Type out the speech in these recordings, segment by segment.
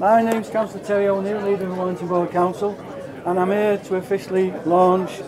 My name's Councillor Terry O'Neill, leader of Warrington Borough Council, and I'm here to officially launch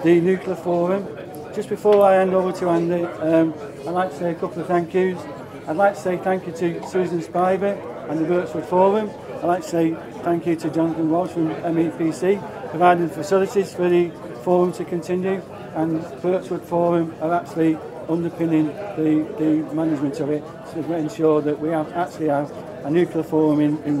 the Nuclear Forum. Just before I hand over to Andy, um, I'd like to say a couple of thank yous. I'd like to say thank you to Susan Spivey and the Birchwood Forum. I'd like to say thank you to Jonathan Walsh from MEPC, providing facilities for the forum to continue, and Birchwood Forum are actually underpinning the, the management of it to ensure that we have, actually have a nuclear forum in, in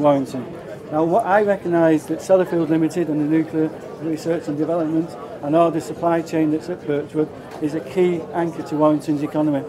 Warrington. Now, what I recognise that Sellafield Limited and the Nuclear Research and Development and all the supply chain that's at Birchwood is a key anchor to Warrington's economy.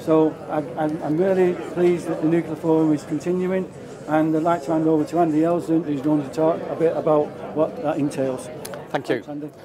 So I, I'm really pleased that the Nuclear Forum is continuing and I'd like to hand over to Andy Elsdon who's going to talk a bit about what that entails. Thank you. Thanks,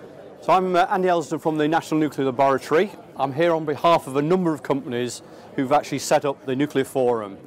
so I'm uh, Andy Elsdon from the National Nuclear Laboratory. I'm here on behalf of a number of companies who've actually set up the Nuclear Forum.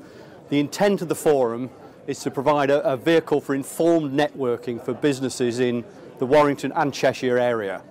The intent of the forum is to provide a, a vehicle for informed networking for businesses in the Warrington and Cheshire area.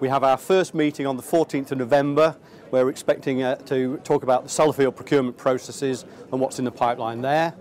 We have our first meeting on the 14th of November where we're expecting uh, to talk about the Sellafield procurement processes and what's in the pipeline there.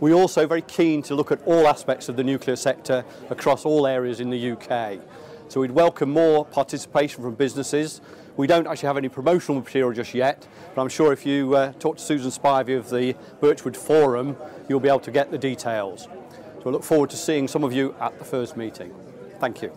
We're also very keen to look at all aspects of the nuclear sector across all areas in the UK. So we'd welcome more participation from businesses. We don't actually have any promotional material just yet, but I'm sure if you uh, talk to Susan Spivey of the Birchwood Forum, you'll be able to get the details. So I look forward to seeing some of you at the first meeting. Thank you.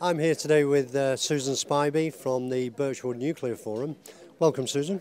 I'm here today with uh, Susan Spivey from the Birchwood Nuclear Forum. Welcome, Susan.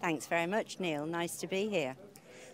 Thanks very much, Neil. Nice to be here.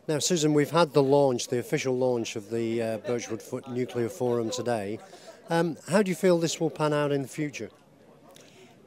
Now, Susan, we've had the launch, the official launch of the uh, Birchwood Nuclear Forum today. Um, how do you feel this will pan out in the future?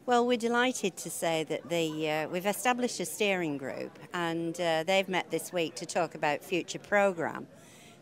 Well, we're delighted to say that the, uh, we've established a steering group and uh, they've met this week to talk about future programme.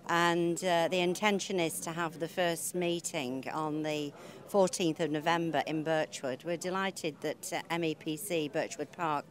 And uh, the intention is to have the first meeting on the 14th of November in Birchwood. We're delighted that uh, MEPC Birchwood Park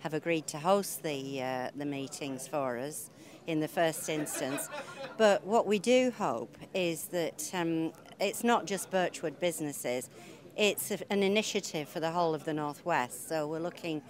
have agreed to host the, uh, the meetings for us in the first instance. But what we do hope is that um, it's not just Birchwood businesses, it's a, an initiative for the whole of the Northwest. So we're looking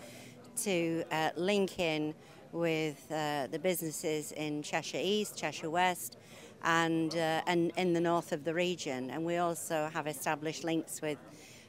to uh, link in with uh, the businesses in Cheshire East, Cheshire West, and, uh, and in the north of the region. And we also have established links with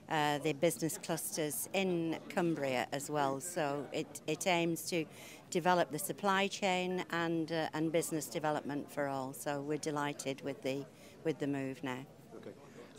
uh, the business clusters in Cumbria as well. So it, it aims to develop the supply chain and, uh, and business development for all. So we're delighted with the, with the move now.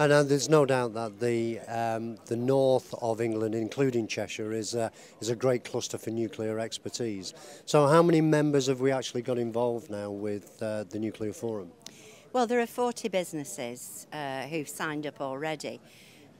And uh, there's no doubt that the um, the north of England, including Cheshire, is uh, is a great cluster for nuclear expertise. So, how many members have we actually got involved now with uh, the Nuclear Forum? Well, there are 40 businesses uh, who've signed up already,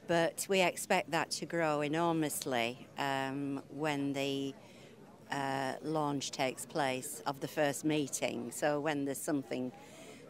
but we expect that to grow enormously um, when the uh, launch takes place of the first meeting. So, when there's something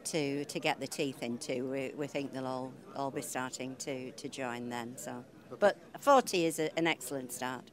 to, to get the teeth into. We, we think they'll all, all be starting to, to join then. So, But 40 is a, an excellent start.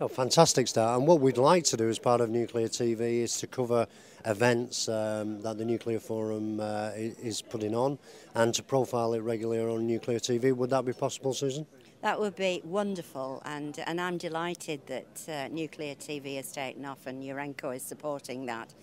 Oh, fantastic start. And what we'd like to do as part of Nuclear TV is to cover events um, that the Nuclear Forum uh, is putting on and to profile it regularly on Nuclear TV. Would that be possible, Susan? That would be wonderful, and, and I'm delighted that uh, Nuclear TV has taken off and Urenco is supporting that.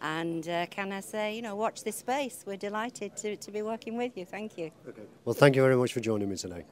And uh, can I say, you know, watch this space. We're delighted to, to be working with you. Thank you. Okay. Well, thank you very much for joining me today.